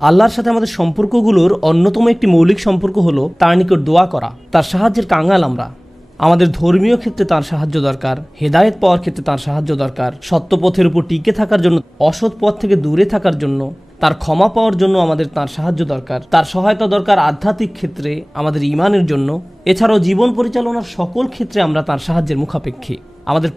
আল্লাহর সাথে আমাদের সম্পর্কগুলোর অন্যতম একটি মৌলিক সম্পর্ক হলো তার নিকট দোয়া করা, তার সাহায্যের কাঙ্গাল আমরা। আমাদের ধর্মীয় ক্ষেত্রে তার সাহায্য দরকার, হেদায়েত পাওয়ার ক্ষেত্রে তার সাহায্য দরকার সত্য পথের উপর টিকে থাকার জন্য, অসৎ পথ থেকে দূরে থাকার জন্য, তার ক্ষমা পাওয়ার জন্য আমাদের তার সাহায্য দরকার। তার সহায়তা দরকার আধ্যাত্মিক ক্ষেত্রে আমাদের ইমানের জন্য। এছাড়াও জীবন পরিচালনার সকল ক্ষেত্রে আমরা তার সাহায্যের মুখাপেক্ষী। আমাদের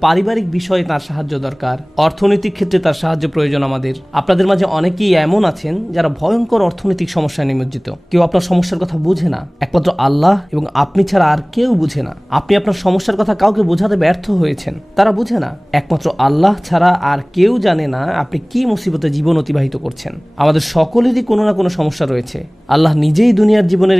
পারিবারিক বিষয়ে তার সাহায্য দরকার। অর্থনৈতিক ক্ষেত্রে তার সাহায্য প্রয়োজন আমাদের। আপনাদের মাঝে অনেকেই এমন আছেন যারা ভয়ঙ্কর অর্থনৈতিক সমস্যায় নিমজ্জিত। কেউ আপনার সমস্যার কথা বুঝে না। একমাত্র আল্লাহ এবং আপনি ছাড়া আর কেউ বুঝে না। আপনি আপনার সমস্যার কথা কাউকে বোঝাতে ব্যর্থ হয়েছেন। তারা বুঝে না। একমাত্র আল্লাহ ছাড়া আর কেউ জানে না আপনি কি মুসিবতে জীবন অতিবাহিত করছেন। আমাদের সকলেরই কোনো না কোনো সমস্যা রয়েছে। আল্লাহ নিজেই দুনিয়ার জীবনের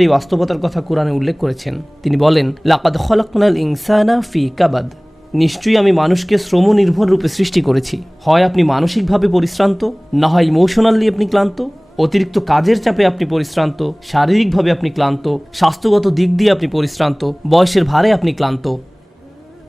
এই বাস্তবতার কথা কোরআনে উল্লেখ করেছেন। তিনি বলেন, লাকাদ খলাকুনাল ইনসানা ফি কাবাদ। নিশ্চয়ই আমি মানুষকে শ্রম নির্ভর রূপে সৃষ্টি করেছি। হয় আপনি মানসিকভাবে পরিশ্রান্ত, না হয় ইমোশনালি আপনি ক্লান্ত, অতিরিক্ত কাজের চাপে আপনি পরিশ্রান্ত, শারীরিকভাবে আপনি ক্লান্ত, স্বাস্থ্যগত দিক দিয়ে আপনি পরিশ্রান্ত, বয়সের ভারে আপনি ক্লান্ত।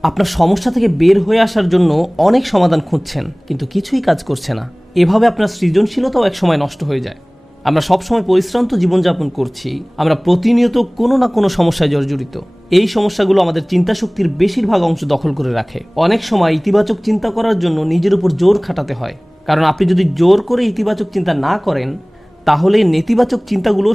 আপনার সমস্যা থেকে বের হয়ে আসার জন্য অনেক সমাধান খুঁজছেন, কিন্তু কিছুই কাজ করছে না। এভাবে আপনার সৃজনশীলতাও একসময় নষ্ট হয়ে যায়। আমরা সবসময় পরিশ্রান্ত জীবনযাপন করছি, আমরা প্রতিনিয়ত কোনো না কোনো সমস্যায় জর্জরিত। এই সমস্যাগুলো আমাদের চিন্তাশক্তির বেশিরভাগ অংশ দখল করে রাখে। অনেক সময় ইতিবাচক চিন্তা করার জন্য নিজের উপর জোর খাটাতে হয়। কারণ আপনি যদি জোর করে ইতিবাচক চিন্তা না করেন, তাহলে নেতিবাচক চিন্তাগুলো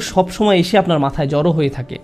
সবসময় এসে আপনার মাথায় জড়ো হয়ে থাকে।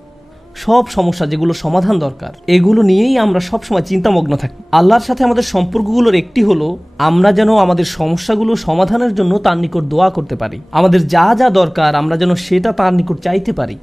সব সমস্যা যেগুলো সমাধান দরকার, এগুলো নিয়েই আমরা সবসময় চিন্তামগ্ন থাকি। আল্লাহর সাথে আমাদের সম্পর্কগুলোর একটি হলো, আমরা যেন আমাদের সমস্যাগুলো সমাধানের জন্য তার নিকট দোয়া করতে পারি। আমাদের যা যা দরকার, আমরা যেন সেটা তার নিকট চাইতে পারি।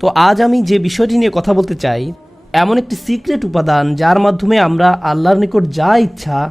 তো আজ আমি যে বিষয়টি নিয়ে কথা বলতে চাই, এমন একটি সিক্রেট উপাদান যার মাধ্যমে আমরা আল্লাহর নিকট যা ইচ্ছা,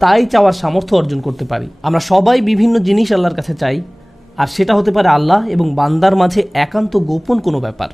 তাই চাওয়ার সামর্থ্য অর্জন করতে পারি। আমরা সবাই বিভিন্ন জিনিস আল্লাহর কাছে চাই, আর সেটা হতে পারে আল্লাহ এবং বান্দার মাঝে একান্ত গোপন কোনো ব্যাপার।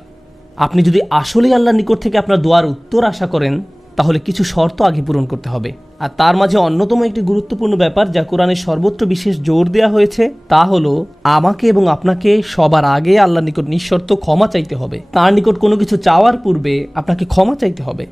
আপনি যদি আসলেই আল্লাহর নিকট থেকে আপনার দোয়ার উত্তর আশা করেন, তাহলে কিছু শর্ত আগে পূরণ করতে হবে। আর তার মাঝে অন্যতম একটি গুরুত্বপূর্ণ ব্যাপার যা কোরআনের সর্বত্র বিশেষ জোর দেওয়া হয়েছে, তা হলো আমাকে এবং আপনাকে সবার আগে আল্লাহর নিকট নিঃশর্ত ক্ষমা চাইতে হবে। তার নিকট কোনো কিছু চাওয়ার পূর্বে আপনাকে ক্ষমা চাইতে হবে।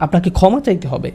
আপনাকে ক্ষমা চাইতে হবে।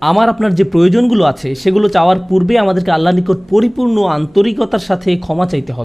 আমার আপনার যে প্রয়োজনগুলো আছে, সেগুলো চাওয়ার পূর্বে আমাদেরকে আল্লাহর নিকট পরিপূর্ণ আন্তরিকতার সাথে ক্ষমা চাইতে হবে।